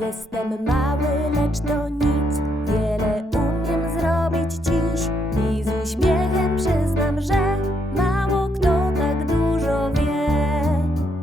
Jestem mały, lecz to nic. Wiele umiem zrobić dziś. I z uśmiechem przyznam, że mało kto tak dużo wie.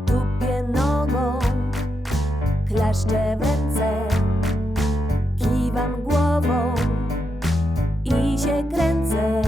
Tupię nogą, klaszczę w ręce, kiwam głową i się kręcę.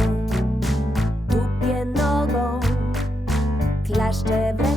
Tupię nogą, klaszczę w ręce,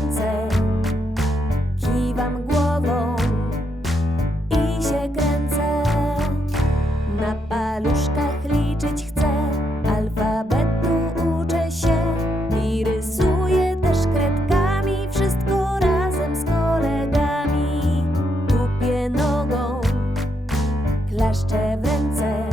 ręce,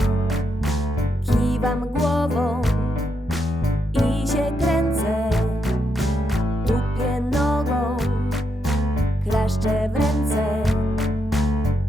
kiwam głową i się kręcę. Tupię nogą, klaszczę w ręce,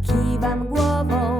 kiwam głową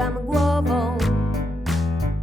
kiwam głową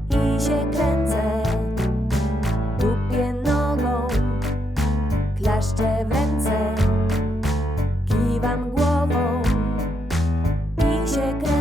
i się kręcę, tupię nogą, klaszczę w ręce, kiwam głową i się kręcę.